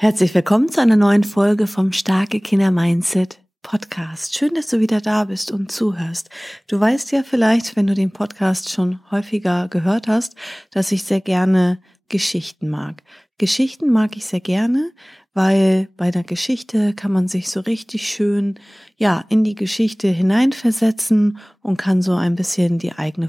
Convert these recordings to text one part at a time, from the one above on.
Herzlich willkommen zu einer neuen Folge vom Starke Kinder Mindset Podcast. Schön, dass du wieder da bist und zuhörst. Du weißt ja vielleicht, wenn du den Podcast schon häufiger gehört hast, dass ich sehr gerne Geschichten mag. Geschichten mag ich sehr gerne, weil bei der Geschichte kann man sich so richtig schön, ja, in die Geschichte hineinversetzen und kann so ein bisschen die eigene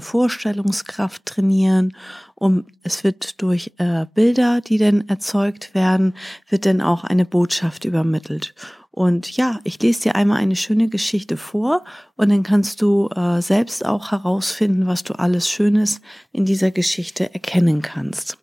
Vorstellungskraft trainieren. Und es wird durch äh, Bilder, die dann erzeugt werden, wird dann auch eine Botschaft übermittelt. Und ja, ich lese dir einmal eine schöne Geschichte vor und dann kannst du äh, selbst auch herausfinden, was du alles Schönes in dieser Geschichte erkennen kannst.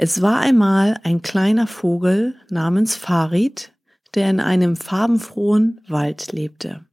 Es war einmal ein kleiner Vogel namens Farid, der in einem farbenfrohen Wald lebte.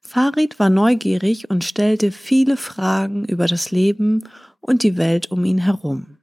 Farid war neugierig und stellte viele Fragen über das Leben und die Welt um ihn herum.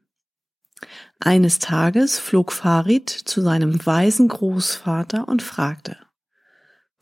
Eines Tages flog Farid zu seinem weisen Großvater und fragte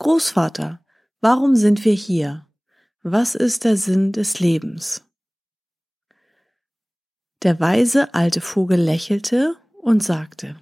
Großvater, warum sind wir hier? Was ist der Sinn des Lebens? Der weise alte Vogel lächelte und sagte,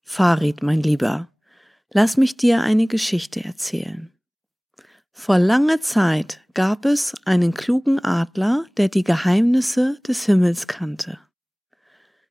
Farid, mein Lieber, lass mich dir eine Geschichte erzählen. Vor langer Zeit gab es einen klugen Adler, der die Geheimnisse des Himmels kannte.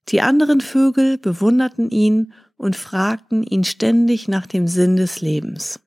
Die anderen Vögel bewunderten ihn und fragten ihn ständig nach dem Sinn des Lebens.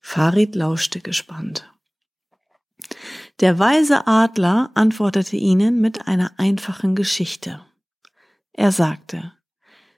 Farid lauschte gespannt. Der weise Adler antwortete ihnen mit einer einfachen Geschichte. Er sagte,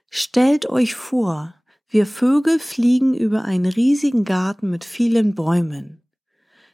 Stellt euch vor, wir Vögel fliegen über einen riesigen Garten mit vielen Bäumen.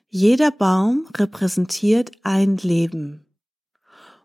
Jeder Baum repräsentiert ein Leben.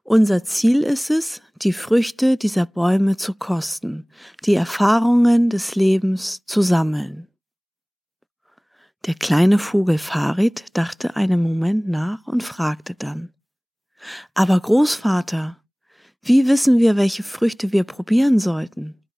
Unser Ziel ist es, die Früchte dieser Bäume zu kosten, die Erfahrungen des Lebens zu sammeln. Der kleine Vogel Farid dachte einen Moment nach und fragte dann, aber Großvater, wie wissen wir, welche Früchte wir probieren sollten?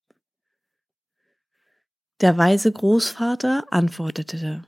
Der weise Großvater antwortete,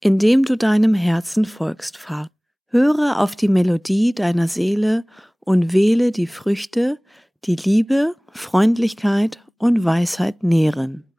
indem du deinem Herzen folgst, Fahr. Höre auf die Melodie deiner Seele und wähle die Früchte, die Liebe, Freundlichkeit und Weisheit nähren.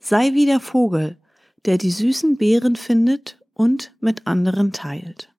Sei wie der Vogel, der die süßen Beeren findet und mit anderen teilt.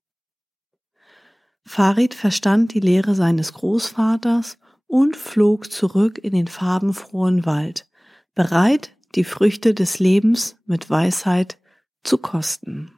Farid verstand die Lehre seines Großvaters und flog zurück in den farbenfrohen Wald, bereit, die Früchte des Lebens mit Weisheit zu kosten.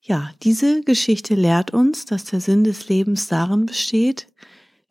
Ja, diese Geschichte lehrt uns, dass der Sinn des Lebens darin besteht,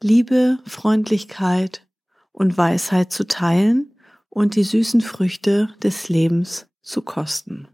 Liebe, Freundlichkeit und Weisheit zu teilen und die süßen Früchte des Lebens zu kosten.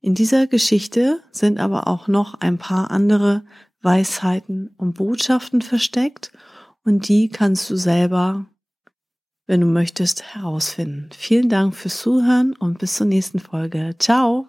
In dieser Geschichte sind aber auch noch ein paar andere Weisheiten und Botschaften versteckt und die kannst du selber, wenn du möchtest, herausfinden. Vielen Dank fürs Zuhören und bis zur nächsten Folge. Ciao!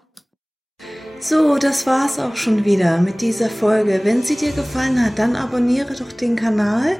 So, das war's auch schon wieder mit dieser Folge. Wenn sie dir gefallen hat, dann abonniere doch den Kanal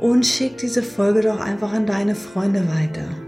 und schick diese Folge doch einfach an deine Freunde weiter.